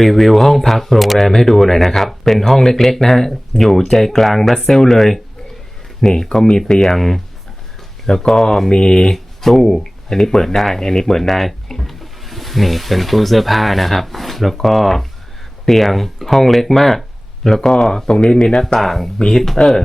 รีวิวห้องพักโรงแรมให้ดูหน่อยนะครับ เป็นห้องเล็กๆนะฮะ อยู่ใจกลางบรัสเซลเลย นี่ก็มีเตียง แล้วก็มีตู้ อันนี้เปิดได้ อันนี้เปิดได้ นี่เป็นตู้เสื้อผ้านะครับ แล้วก็เตียงห้องเล็กมาก แล้วก็ตรงนี้มีหน้าต่าง มีฮีตเตอร์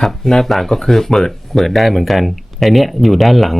ครับ หน้าต่างก็คือเปิด เปิดได้เหมือนกัน ไอเนี้ยอยู่ด้านหลัง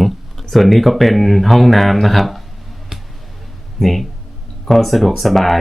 ส่วนนี้ก็เป็นห้องน้ำนะครับ นี่ ก็สะดวกสบาย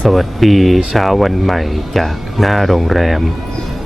สวัสดีเช้าวันใหม่จากหน้าโรงแรม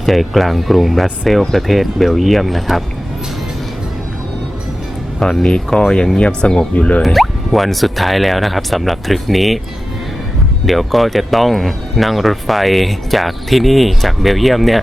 ใจกลางกรุงบรัสเซลประเทศเบลเยียมนะครับ ตอนนี้ก็ยังเงียบสงบอยู่เลย วันสุดท้ายแล้วนะครับสำหรับทริปนี้ เดี๋ยวก็จะต้องนั่งรถไฟจากที่นี่จากเบลเยียมเนี่ย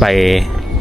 ไป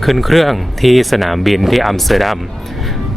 ขึ้นเครื่องที่สนามบินที่อัมสเตอร์ดัม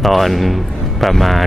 ตอน ประมาณ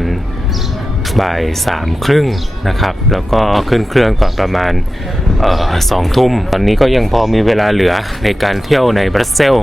บ่ายสามครึ่งนะครับ แล้วก็ขึ้นเครื่องก่อนประมาณออสองทุ่ม ตอนนี้ก็ยังพอมีเวลาเหลือในการเที่ยวในบรัสเซล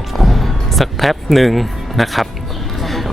สักแป๊บหนึ่งนะครับ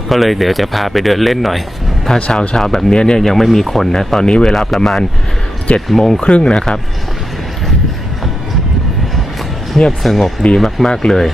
ก็เลยเดี๋ยวจะพาไปเดินเล่นหน่อย ถ้าเช้าเช้าๆแบบนี้เนี่ยยังไม่มีคนนะ ตอนนี้เวลาประมาณ7จ็ดโมงครึ่งนะครับ เงียบสงบดีมาก ๆ เลย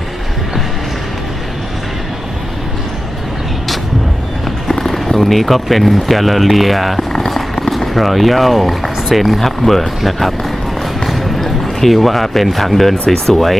รงนี้ก็เป็นแกลเลอเรียรอยัลเซนฮับเบิร์กนะครับ ที่ว่าเป็นทางเดินสวย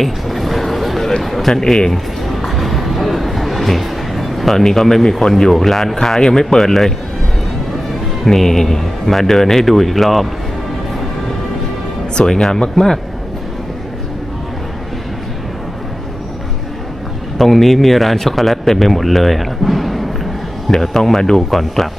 ๆ นั่นเองนี่ตอนนี้ก็ไม่มีคนอยู่ร้านค้ายังไม่เปิดเลย นี่มาเดินให้ดูอีกรอบ สวยงามมากๆตรงนี้มีร้านช็อกโกแลตเต็มไปหมดเลยอะ่ะ เดี๋ยวต้องมาดูก่อนกลับ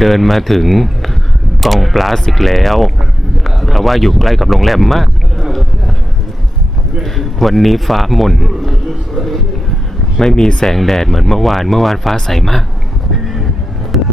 เดินมาถึงกองปลาสติกแล้วเพราะว่าอยู่ใกล้กับโรงแรมมาก วันนี้ฟ้าหม่น ไม่มีแสงแดดเหมือนเมื่อวาน เมื่อวานฟ้าใสมาก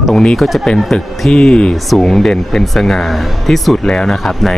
ตรงนี้ก็จะเป็นตึกที่สูงเด่นเป็นสง่าที่สุดแล้วนะครับใน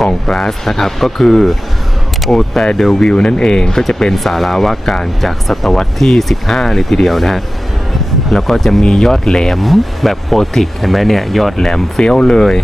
กองปลาสนะครับก็คือ โอแตเดวิลนั่นเองก็จะเป็นสาราว่าการจากศตวรรษที่ 15 เลยทีเดียวนะฮะแล้วก็จะมียอดแหลมแบบโปรติกเห็นไหมเนี่ยยอดแหลมเฟี้ยวเลย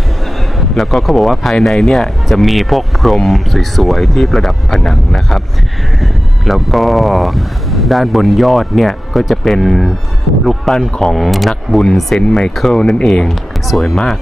แล้วก็เขาบอกว่าภายในเนี่ยจะมีพวกพรมสวยๆที่ประดับผนังนะครับ แล้วก็ด้านบนยอดเนี่ยก็จะเป็นรูปปั้นของนักบุญเซนต์ไมเคิลนั่นเองสวยมาก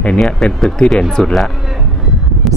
ไอเนี้ยเป็นตึกที่เด่นสุดละ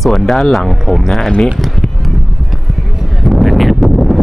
ส่วนด้านหลังผมนะ อันนี้อันเนี้ย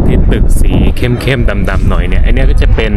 ที่ตึกสีเข้มๆดำๆหน่อยเนี่ยอันเนี้ยก็จะเป็น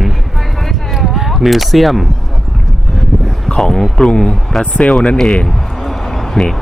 มิวเซียมของกรุงบรัสเซลนั่นเองนี่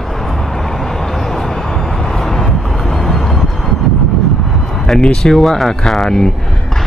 อันนี้ชื่อว่าอาคาร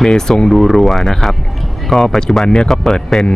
เมซงดูรัวนะครับ ก็ปัจจุบันเนี่ยก็เปิดเป็น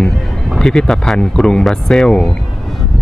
พิพิธภัณฑ์กรุงบรัสเซล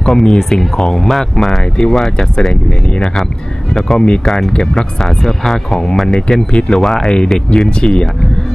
ก็มีสิ่งของมากมายที่ว่าจัดแสดงอยู่ในนี้นะครับ แล้วก็มีการเก็บรักษาเสื้อผ้าของมันเนเกนพิทหรือว่าไอเด็กยืนฉี่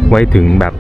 ไว้ถึงแบบ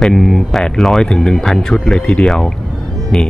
เป็น 800ถึง1,000 ชุดเลยทีเดียว นี่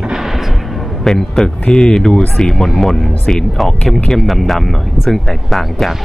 เป็นตึกที่ดูสีหม่นหม่นสีออกเข้มเข้มดำดำๆหน่อย ซึ่งแตกต่างจาก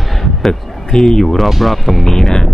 ตึกที่อยู่รอบๆตรงนี้นะ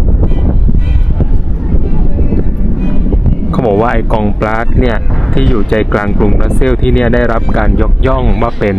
เขาบอกว่าไอกองปลาสเนี่ย ที่อยู่ใจกลางกรุงบรัสเซลที่เนี่ยได้รับการยกย่องว่าเป็น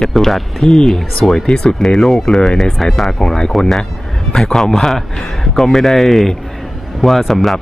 จัตุรัสที่สวยที่สุดในโลกเลยในสายตาของหลายคนนะหมายความว่าก็ไม่ได้ว่าสำหรับ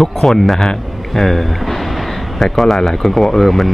ทุกคนนะฮะเออแต่ก็หลายๆ คนก็บอกเออมัน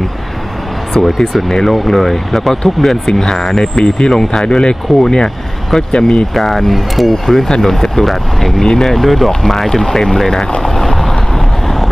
สวยที่สุดในโลกเลย แล้วก็ทุกเดือนสิงหาในปีที่ลงท้ายด้วยเลขคู่เนี่ยก็จะมีการปูพื้นถนนจัตุรัสแห่งนี้เนี่ยด้วยดอกไม้จนเต็มเลยนะ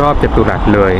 รอบจัตุรัสเลย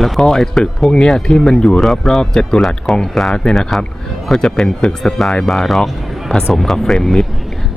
แล้วก็ไอ้ตึกพวกเนี้ยที่มันอยู่รอบๆจัตุรัสกองปลาสเนี่ยนะครับ ก็จะเป็นตึกสไตล์บาร็อก ผสมกับเฟรมมิด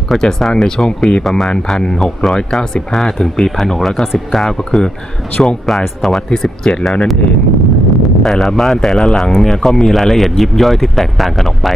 ก็จะสร้างในช่วงปีประมาณ 1695 ถึงปี 1699 ก็คือช่วงปลายศตวรรษที่ 17 แล้วนั่นเอง แต่ละบ้านแต่ละหลังเนี่ยก็มีรายละเอียดยิบย่อยที่แตกต่างกันออกไป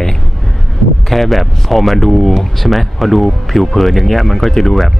แค่แบบพอมาดูใช่ไหมพอดูผิวเผินอย่างเงี้ยมันก็จะดูแบบ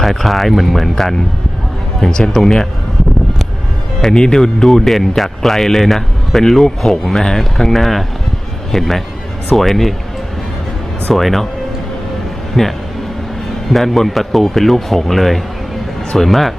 คล้ายๆเหมือนๆกัน อย่างเช่นตรงเนี้ย อันนี้ดูดูเด่นจากไกลเลยนะ เป็นรูปหงนะฮะ ข้างหน้าเห็นไหม สวยนี่ สวยเนาะเนี่ย ด้านบนประตูเป็นรูปหงเลย สวยมาก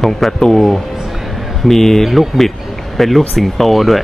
ตรงประตูมีลูกบิดเป็นรูปสิงโตด้วย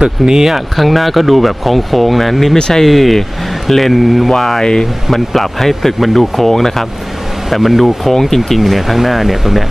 ตึกนี้อะข้างหน้าก็ดูแบบโค้งๆนะ นี่ไม่ใช่เลนวายมันปรับให้ตึกมันดูโค้งนะครับ แต่มันดูโค้งจริง ๆ เนี่ยข้างหน้าเนี่ยตรงเนี้ย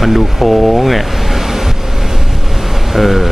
มันดูโค้งเนี่ย เออ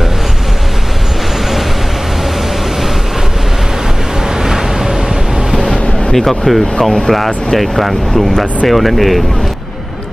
นี่ก็คือกองปลาสใจกลางกรุงบรัสเซลส์นั่นเอง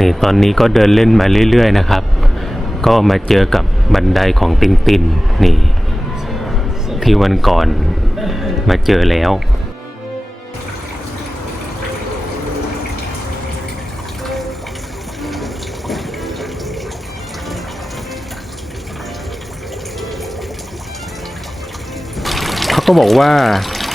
นี่ตอนนี้ก็เดินเล่นมาเรื่อยๆนะครับ ก็มาเจอกับบันไดของติงตินนี่ ที่วันก่อนมาเจอแล้ว ก็บอกว่า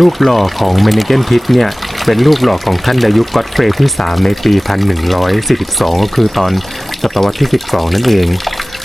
รูปหล่อของเมเนเกนพิทเนี่ยเป็นรูปหล่อของท่านดายุกก็อตเฟรที่ 3 ในปี 1142 ก็คือตอนศตวรรษที่ 12 นั่นเอง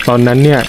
ตอนนั้นเนี่ย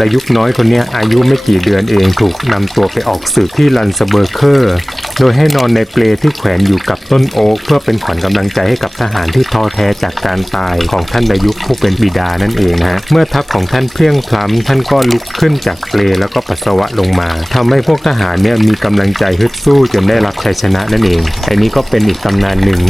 ดายุกน้อยคนนี้อายุไม่กี่เดือนเองถูกนำตัวไปออกสืบที่ลันสเบอร์เคอร์ โดยให้นอนในเปลที่แขวนอยู่กับต้นโอ๊กเพื่อเป็นขวัญกำลังใจให้กับทหารที่ท้อแท้จากการตายของท่านดายุคผู้เป็นบิดานั่นเองนะฮะเมื่อทัพของท่านเพลียงพล้ำท่านก็ลุกขึ้นจากเปลแล้วก็ปัสสาวะลงมาทำให้พวกทหารเนี่ยมีกำลังใจฮึดสู้จนได้รับชัยชนะนั่นเอง อันนี้ก็เป็นอีกตำนานหนึ่ง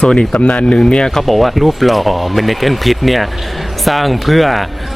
ส่วนอีกตำนานหนึ่งเนี่ยเขาบอกว่ารูปหล่อเมนเนเกนพิทเนี่ยสร้างเพื่อ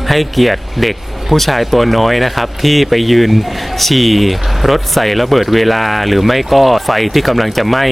ให้เกียรติเด็ก ผู้ชายตัวน้อยนะครับ ที่ไปยืนฉี่รถใส่ระเบิดเวลา หรือไม่ก็ไฟที่กำลังจะไหม้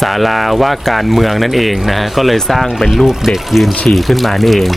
ศาลาว่าการเมืองนั่นเองนะฮะก็เลยสร้างเป็นรูปเด็กยืนฉี่ขึ้นมานี่เอง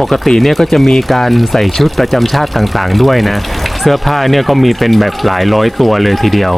ปกติเนี่ยก็จะมีการใส่ชุดประจำชาติต่างๆ ด้วยนะ เสื้อผ้าเนี่ยก็มีเป็นแบบหลายร้อยตัวเลยทีเดียว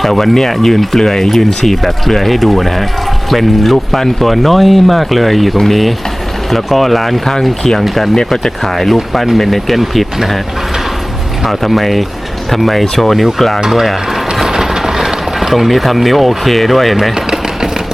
แต่วันเนี้ยยืนเปลือยยืนฉี่แบบเปลือยให้ดูนะฮะเป็นรูปปั้นตัวน้อยมากเลยอยู่ตรงนี้ แล้วก็ร้านข้างเคียงกันเนี่ยก็จะขายรูปปั้นเมนเกนพิทนะฮะ เอาทำไมทำไมโชว์นิ้วกลางด้วยอะ ตรงนี้ทำนิ้วโอเคด้วยเห็นไหม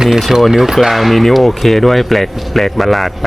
มีโชว์นิ้วกลางมีนิ้วโอเคด้วยแปลกแปลกประหลาดไป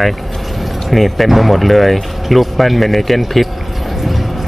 นี่เต็มไปหมดเลย รูปปั้นเมนเกนพิท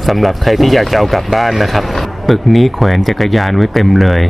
สำหรับใครที่อยากจะเอากลับบ้านนะครับ ตึกนี้แขวนจักรยานไว้เต็มเลย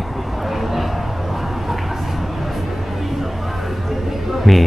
นี่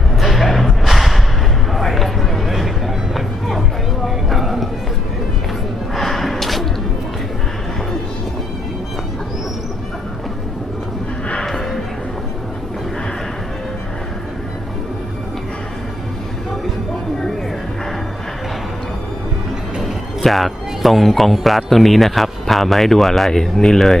รงกองปลัดตรงนี้นะครับพามาให้ดูอะไรนี่เลย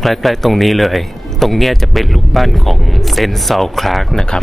ใกล้ๆตรงนี้เลย ตรงเนี้ยจะเป็นรูปปั้นของเซนซอลคลาร์กนะครับ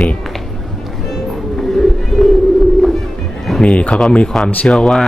นี่ นี่เขาก็มีความเชื่อว่า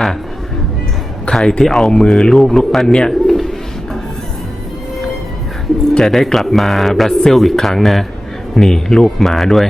ใครที่เอามือรูปรูปปั้นเนี่ย จะได้กลับมาบรัสเซลอีกครั้งนะ นี่รูปหมาด้วย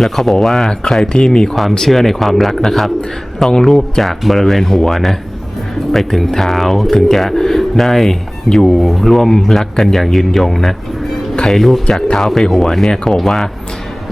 แล้วเขาบอกว่าใครที่มีความเชื่อในความรักนะครับ ต้องรูปจากบริเวณหัวนะ ไปถึงเท้าถึงจะได้อยู่ร่วมรักกันอย่างยืนยงนะ ใครรูปจากเท้าไปหัวเนี่ยเขาบอกว่า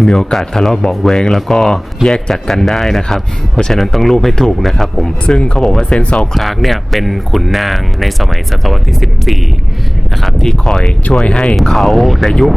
มีโอกาสทะเลาะเบาะแวงแล้วก็แยกจากกันได้นะครับ เพราะฉะนั้นต้องรูปให้ถูกนะครับผม ซึ่งเขาบอกว่าเซนซอลคลาร์กเนี่ยเป็นขุนนางในสมัยศตวรรษที่ 14 นะครับที่คอยช่วยให้เขาในยุค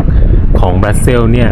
ของบรัสเซลเนี่ย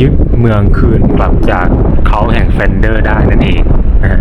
ยึดเมืองคืนกลับจากเขาแห่งแฟนเดอร์ได้นั่นเองนะ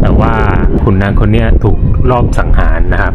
แต่ว่าขุนนางคนนี้ถูกลอบสังหารนะครับ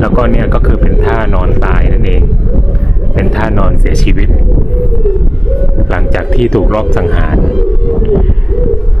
แล้วก็เนี่ยก็คือเป็นท่านอนตายนั่นเอง เป็นท่านอนเสียชีวิต หลังจากที่ถูกลอบสังหาร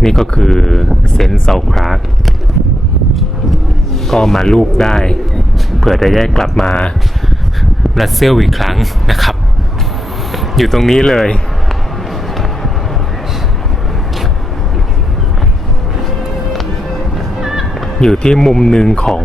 นี่ก็คือเซนต์เซาครากก็มาลูกได้ เผื่อจะแยกกลับมาบรัสเซลอีกครั้งนะครับ อยู่ตรงนี้เลยอยู่ที่มุมหนึ่งของ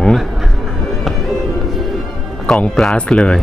กองปลาสเลย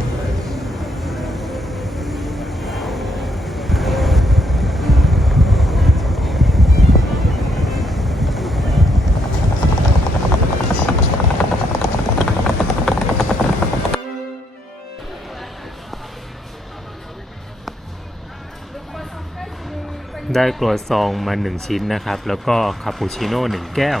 กลัวซองมา1ชิ้นนะครับ แล้วก็คาปูชิโน่1แก้ว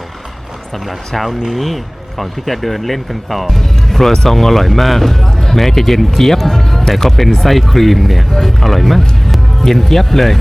สำหรับเช้านี้ก่อนที่จะเดินเล่นกันต่อ ครัวซองอร่อยมาก แม้จะเย็นเจี๊ยบ แต่ก็เป็นไส้ครีมเนี่ย อร่อยมาก เย็นเจี๊ยบเลย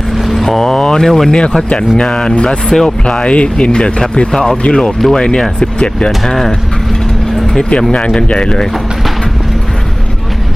อ๋อเนี่ยวันเนี้ยเขาจัดงาน Brussels Pride in the Capital of Europe ด้วยเนี่ย 17 เดือน 5 นี่เตรียมงานกันใหญ่เลย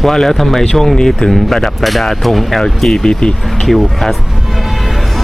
ว่าแล้วทำไมช่วงนี้ถึงประดับประดาธง LGBTQ+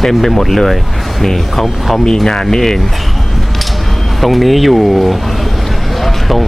เต็มไปหมดเลย นี่เขาเขามีงานนี่เอง ตรงนี้อยู่ตรง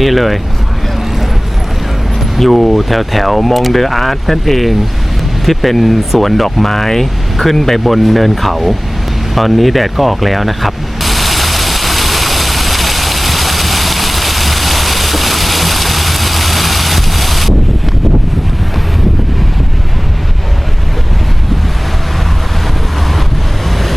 นี่เลย อยู่แถวแถวมองเดออาร์ตนั่นเองที่เป็นสวนดอกไม้ขึ้นไปบนเนินเขา ตอนนี้แดดก็ออกแล้วนะครับ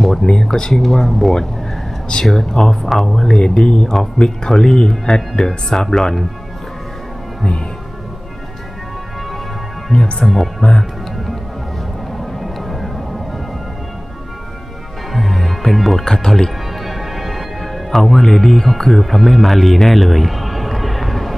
โบสถ์นี้ ก็ชื่อว่าโบสถ์ Church of Our Lady of Victory at the Sablon นี่เงียบสงบมาก เป็นโบสถ์คาทอลิก Our Lady ก็คือพระแม่มารีแน่เลย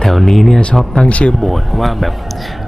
แถวนี้เนี่ยชอบตั้งชื่อโบสถ์ว่าแบบ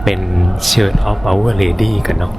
เป็น Church of Our Lady กันเนาะ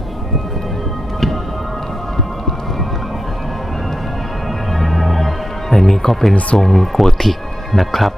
นี้ก็เป็นทรงโกธิกนะครับ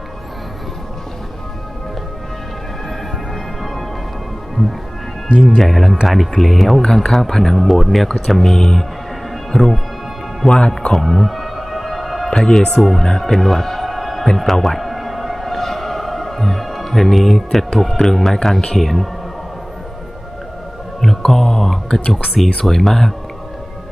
ยิ่งใหญ่อลังการอีกแล้ว ข้างๆผนังโบสถ์เนี่ยก็จะมีรูปวาดของพระเยซูนะเป็นวัดเป็นประวัติอันนี้จะถูกตรึงไม้กางเขน แล้วก็กระจกสีสวยมาก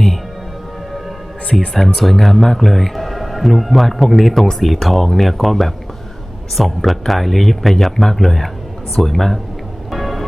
นี่ สีสันสวยงามมากเลย รูปวาดพวกนี้ตรงสีทองเนี่ยก็แบบส่องประกายเลยยิบไปยับมากเลยอะสวยมาก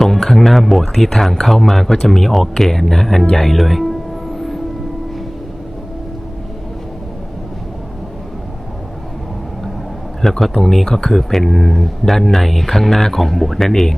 ตรงข้างหน้าโบสถ์ที่ทางเข้ามาก็จะมีออแกนนะ อันใหญ่เลย แล้วก็ตรงนี้ก็คือเป็นด้านในข้างหน้าของโบสถ์นั่นเอง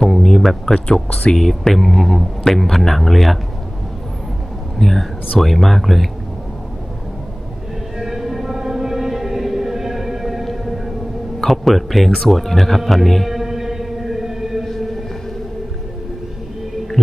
ตรงนี้ แบบกระจกสีเต็มเต็มผนังเลยอะเนี่ยสวยมากเลย เขาเปิดเพลงสวดอยู่นะครับตอนนี้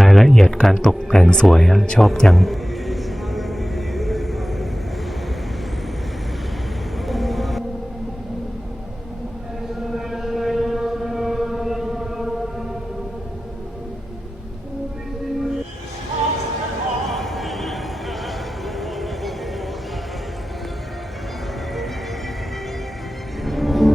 รายละเอียดการตกแต่งสวยอะชอบจัง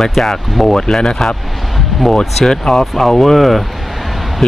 มาจากโบสถ์แล้วนะครับ โบสถ์ Church of Our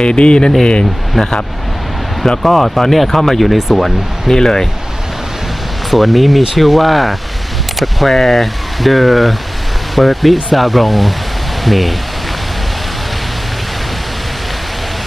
Lady นั่นเองนะครับ แล้วก็ตอนนี้เข้ามาอยู่ในสวนนี่เลย สวนนี้มีชื่อว่า Square de p e r t i s a b r o n นี่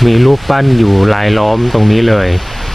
มีรูปปั้นอยู่ลายล้อมตรงนี้เลย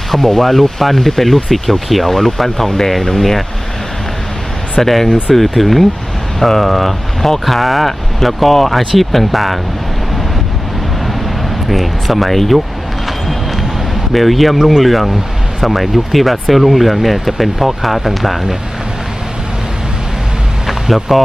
เขาบอกว่ารูปปั้นที่เป็นรูปสีเขียวๆรูปปั้นทองแดงตรงเนี้ยแสดงสื่อถึง พ่อค้าแล้วก็อาชีพต่างๆนี่สมัยยุคเบลเยียมรุ่งเรือง สมัยยุคที่บรัสเซลรุ่งเรืองเนี่ยจะเป็นพ่อค้าต่างๆเนี่ยแล้วก็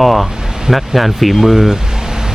นักงานฝีมือ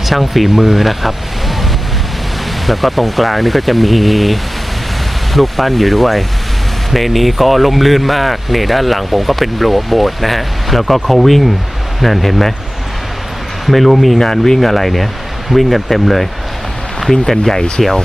ช่างฝีมือนะครับ แล้วก็ตรงกลางนี่ก็จะมีรูปปั้นอยู่ด้วย ในนี้ก็ล่มลื่นมากนี่ด้านหลังผมก็เป็นโบสถ์นะฮะแล้วก็เขาวิ่งนั่นเห็นไหม ไม่รู้มีงานวิ่งอะไรเนี่ย วิ่งกันเต็มเลย วิ่งกันใหญ่เชียว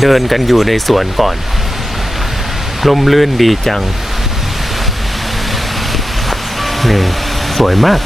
เดินกันอยู่ในสวนก่อนลมลื่นดีจัง นี่ สวยมาก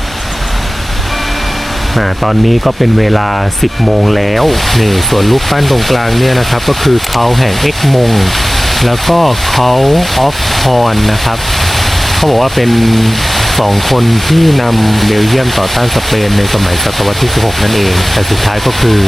อ่าตอนนี้ก็เป็นเวลา 10 โมงแล้ว นี่ส่วนรูปปั้นตรงกลางเนี่ยนะครับ ก็คือเขาแห่งเอ็กมง แล้วก็เขาออฟฮอนนะครับ เขาบอกว่าเป็น สองคนที่นำเบลเยียมต่อต้านสเปนในสมัยศตวรรษที่ 16 นั่นเอง แต่สุดท้ายก็คือ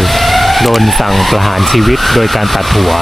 โดนสั่งประหารชีวิตโดยการตัดหัว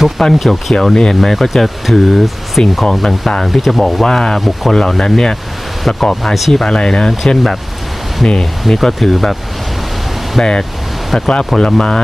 รูปปั้นเขียวๆนี่เห็นไหมก็จะถือสิ่งของต่างๆ ที่จะบอกว่าบุคคลเหล่านั้นเนี่ยประกอบอาชีพอะไรนะ เช่นแบบนี่นี่ก็ถือแบบแบกตะกร้าผลไม้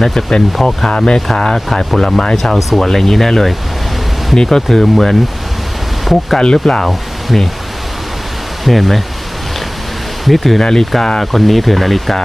น่าจะเป็นพ่อค้าแม่ค้าขายผลไม้ชาวสวนอะไรอย่างนี้แน่เลย นี่ก็ถือเหมือนพูกกันหรือเปล่านี่นี่เห็นไหมนี่ถือนาฬิกาคนนี้ถือนาฬิกา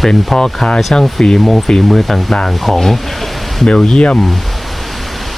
เป็นพ่อค้าช่างฝีมงฝีมือต่างๆของเบลเยียม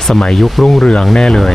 สมัยยุครุ่งเรืองแน่เลย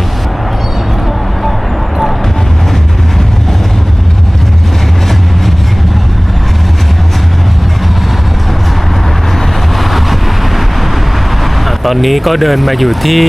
อะตอนนี้ก็เดินมาอยู่ที่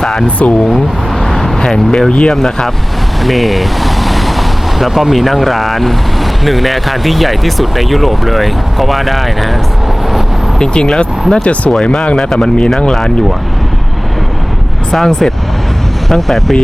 ศาลสูงแห่งเบลเยียมนะครับนี่แล้วก็มีนั่งร้านหนึ่งในอาคารที่ใหญ่ที่สุดในยุโรปเลยก็ว่าได้นะฮะจริงๆแล้วน่าจะสวยมากนะ แต่มันมีนั่งร้านอยู่ สร้างเสร็จตั้งแต่ปี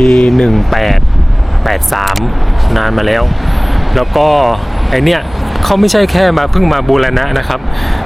1883 นานมาแล้ว แล้วก็ไอเนี้ย เขาไม่ใช่แค่มาเพิ่งมาบูรณะนะครับ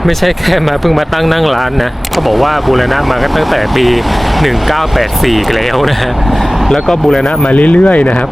ไม่ใช่แค่มาเพิ่งมาตั้งนั่งร้านนะเขาบอกว่าบูรณะมาก็ตั้งแต่ปี 1984กันแล้วนะฮะแล้วก็บูรณะมาเรื่อยๆนะครับ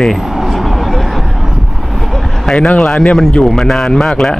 นี่ไอ้นั่งร้านเนี่ยมันอยู่มานานมากแล้ว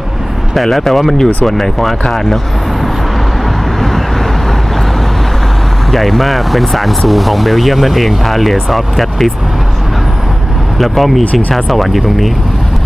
แต่แล้วแต่ว่ามันอยู่ส่วนไหนของอาคารเนาะใหญ่มากเป็นศาลสูงของเบลเยียมนั่นเอง Palace of Justice แล้วก็มีชิงช้าสวรรค์อยู่ตรงนี้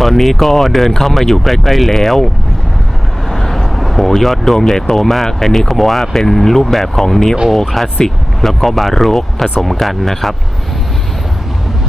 ตอนนี้ก็เดินเข้ามาอยู่ใกล้ ๆ แล้วโหยอดโดมใหญ่โตมาก อันนี้เขาบอกว่าเป็นรูปแบบของนีโอคลาสสิกแล้วก็บาโรกผสมกันนะครับ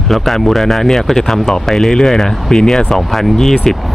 แล้วการบูรณะเนี่ยก็จะทำต่อไปเรื่อย ๆ นะ ปีเนี้ย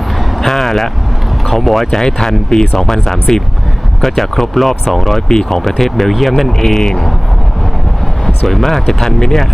2025 แล้ว เขาบอกว่าจะให้ทันปี 2030 ก็จะครบรอบ 200 ปีของประเทศเบลเยียมนั่นเอง สวยมากจะทันไหมเนี่ย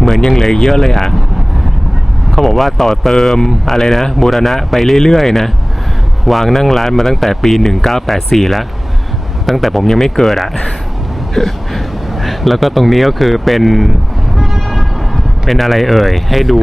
เหมือนยังเหลือเยอะเลยอะ เขาบอกว่าต่อเติมอะไรนะบูรณะไปเรื่อยๆนะ วางนั่งร้านมาตั้งแต่ปี 1984 แล้ว ตั้งแต่ผมยังไม่เกิดอะแล้วก็ตรงนี้ก็คือเป็นเป็นอะไรเอ่ย ให้ดู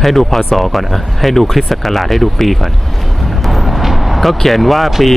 ให้ดูพศก่อนอะให้ดูคริสต์ศักราชให้ดูปีก่อน ก็เขียนว่าปี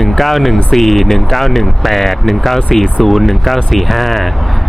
1914 1918 1940 1945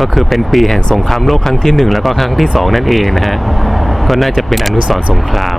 ก็คือเป็นปีแห่งสงครามโลกครั้งที่ 1 แล้วก็ครั้งที่ 2 นั่นเองนะฮะ ก็น่าจะเป็นอนุสรณ์สงคราม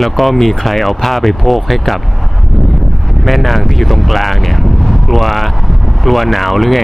แล้วก็มีใครเอาผ้าไปโพกให้กับแม่นางที่อยู่ตรงกลางเนี่ย กลัวกลัวหนาวหรือไง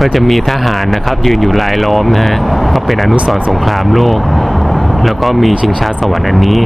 ก็จะมีทหารนะครับ ยืนอยู่รายล้อมนะฮะ ก็เป็นอนุสรณ์สงครามโลก แล้วก็มีชิงช้าสวรรค์อันนี้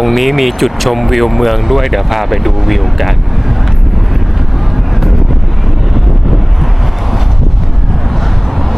ตรงนี้มีจุดชมวิวเมืองด้วย เดี๋ยวพาไปดูวิวกัน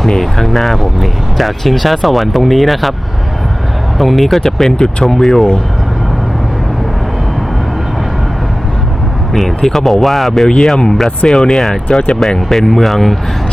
นี่ข้างหน้าผมนี่ จากชิงช้าสวรรค์ตรงนี้นะครับ ตรงนี้ก็จะเป็นจุดชมวิวนี่ที่เขาบอกว่าเบลเยียมบรัสเซลเนี่ยก็จะแบ่งเป็นเมือง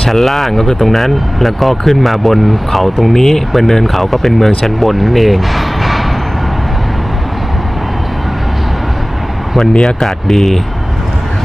ชั้นล่างก็คือตรงนั้น แล้วก็ขึ้นมาบนเขาตรงนี้เป็นเนินเขาก็เป็นเมืองชั้นบนนั่นเอง วันนี้อากาศดี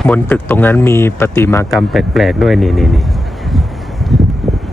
บนตึกตรงนั้นมีประติมากรรมแปลกๆด้วยนี่นี่นี่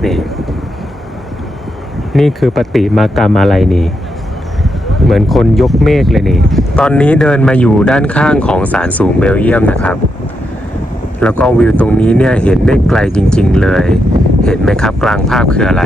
นี่ นี่คือประติมากรรมอะไรนี่ เหมือนคนยกเมฆเลยนี่ ตอนนี้เดินมาอยู่ด้านข้างของศาลสูงเบลเยียมนะครับ แล้วก็วิวตรงนี้เนี่ยเห็นได้ไกลจริง ๆ เลย เห็นไหมครับกลางภาพคืออะไร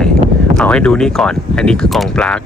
เอาให้ดูนี่ก่อน อันนี้คือกองปลั๊ก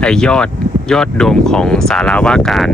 ไอยอดยอดโดมของศาลาว่าการ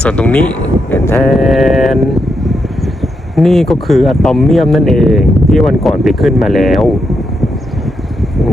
ส่วนตรงนี้เห็นแทน นี่ก็คืออะตอมเมียมนั่นเองที่วันก่อนไปขึ้นมาแล้ว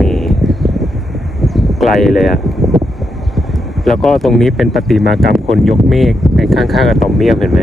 นี่ ไกลเลยอะแล้วก็ตรงนี้เป็นประติมากรรมคนยกเมฆในข้างๆอะตอมเมียมเห็นไหม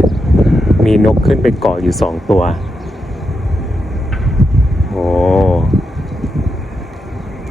มีนกขึ้นไปเกาะอยู่สองตัว โอ้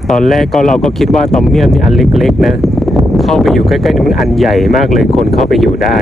ตอนแรกก็เราก็คิดว่าตอมเมียมนี่อันเล็กๆนะ เข้าไปอยู่ใกล้ๆนี่มันอันใหญ่มากเลยคนเข้าไปอยู่ได้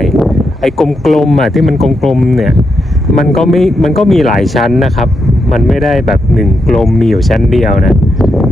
ไอ้กลมๆอะที่มันกลมๆเนี่ยมันก็ไม่มันก็มีหลายชั้นนะครับ มันไม่ได้แบบหนึ่งกลมมีอยู่ชั้นเดียวนะ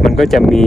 มันก็จะมี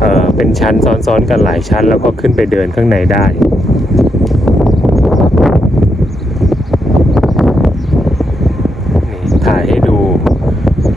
เอ่อเป็นชั้นซ้อนๆกันหลายชั้น แล้วก็ขึ้นไปเดินข้างในได้ถ่ายให้ดู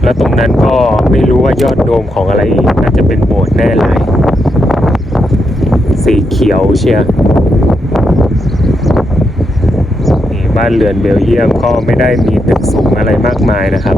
แล้วตรงนั้นก็ไม่รู้ว่ายอดโดมของอะไรน่าจะเป็นโบสถ์แน่เลย สีเขียวเชียนี่บ้านเรือนเบลเยียมก็ไม่ได้มีตึกสูงอะไรมากมายนะครับ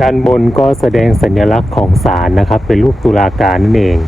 ด้านบนก็แสดงสัญลักษณ์ของศาลนะครับ เป็นรูปตุลาการนั่นเอง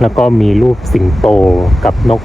แล้วก็มีรูปสิงโตกับนก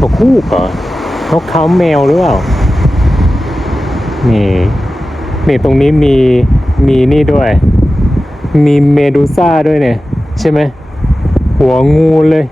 นกฮูกเหรอนกเขาแมวหรือเปล่านี่นี่ตรงนี้มีมีนี่ด้วย มีเมดูซ่าด้วยเนี่ย ใช่ไหม หัวงูเลย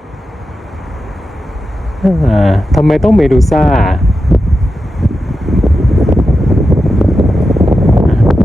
อ่าทำไมต้องเมดูซ่า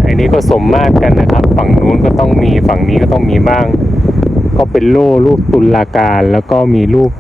อันนี้ก็สมมาตรกันนะครับ ฝั่งนู้นก็ต้องมีฝั่งนี้ก็ต้องมีบ้าง ก็เป็นโล่รูปตุลาการแล้วก็มีรูป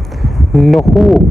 นกฮูก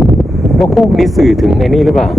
นกฮูกนี่สื่อถึงไอ้นี่หรือเปล่า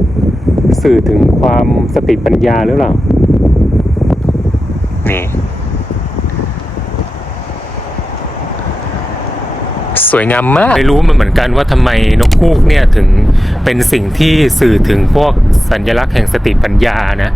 สื่อถึงความสติปัญญาหรือเปล่า นี่ สวยงามมากไม่รู้มันเหมือนกันว่าทำไมนกฮูกเนี่ยถึงเป็นสิ่งที่สื่อถึงพวกสัญลักษณ์แห่งสติปัญญานะ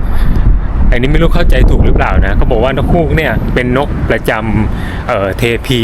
อันนี้ไม่รู้เข้าใจถูกหรือเปล่านะเขาบอกว่านกฮูกเนี่ยเป็นนกประจำเอ่อเทพี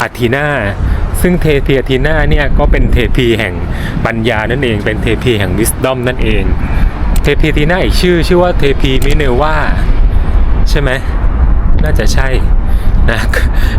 อาทีนาซึ่งเทพีอาทีนาเนี่ยก็เป็นเทพีแห่งปัญญานั่นเอง เป็นเทพีแห่งวิสดอมนั่นเอง เทพีอาทีนาอีกชื่อชื่อว่าเทพีมิเนว่าใช่ไหมน่าจะใช่ นะ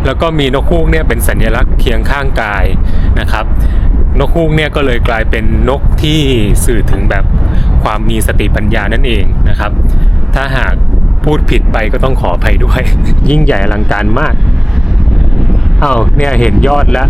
แล้วก็มีนกฮูกเนี่ยเป็นสัญลักษณ์เคียงข้างกายนะครับ นกฮูกเนี่ยก็เลยกลายเป็นนกที่สื่อถึงแบบความมีสติปัญญานั่นเองนะครับ ถ้าหากพูดผิดไปก็ต้องขออภัยด้วย ยิ่งใหญ่อลังการมากอ้าวเนี่ยเห็นยอดแล้ว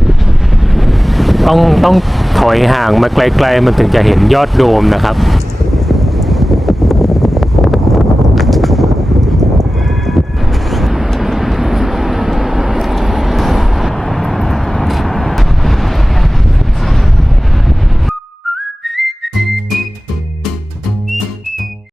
ต้องต้องถอยห่างมาไกลๆมันถึงจะเห็นยอดโดมนะครับ